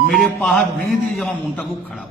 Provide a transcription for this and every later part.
মেরে পাহাড় ভেঙে দিয়েছে আমার মনটা খুব খারাপ।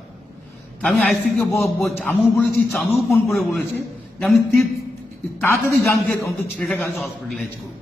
তা আমি আইসিকে আমিও বলেছি, চাঁদুও ফোন করে বলেছে যে তীর- তাড়াতাড়ি জান যে অন্তত ছেলেটাকে আজ হসপিটালাইজ করুন।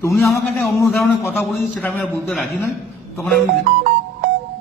তো উনি আমার কাছে অন্য ধরনের কথা বলেছে, সেটা আমি আর বলতে রাজি নয়। তখন আমি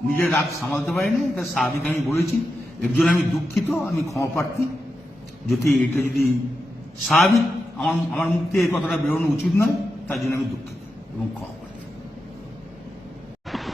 নিজের রাগ সামালতে পারিনি, এটা স্বাভাবিক আমি বলেছি। এর জন্য আমি দুঃখিত, আমি ক্ষমা প্রার্থী। যদি এটা যদি স্বাভাবিক, আমার আমার মুখ থেকে এই কথাটা বেরোনো উচিত নয়, তার জন্য আমি দুঃখিত এবং ক্ষমা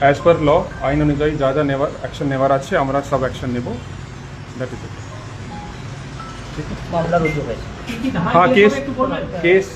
অ্যাজ পার ল আইন অনুযায়ী যা যা নেওয়ার অ্যাকশন নেওয়ার আছে আমরা সব অ্যাকশন নেব। দ্যাট ইজ হ্যাঁ কেস কেস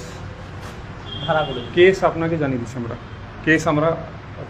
কেস আপনাকে জানিয়ে দিচ্ছি আমরা। কেস আমরা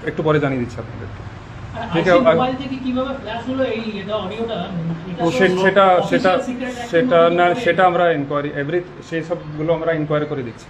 একটু পরে জানিয়ে দিচ্ছি আপনাদেরকে। ঠিক আছে, আর- মোবাইল থেকে কীভাবে ফ্ল্যাশ হলো এই এটা অডিওটা তো সে- সেটা সেটা সেটা না সেটা আমরা ইনকোয়ারি এভরি সেই সবগুলো আমরা ইনকোয়ারি করে দিচ্ছি।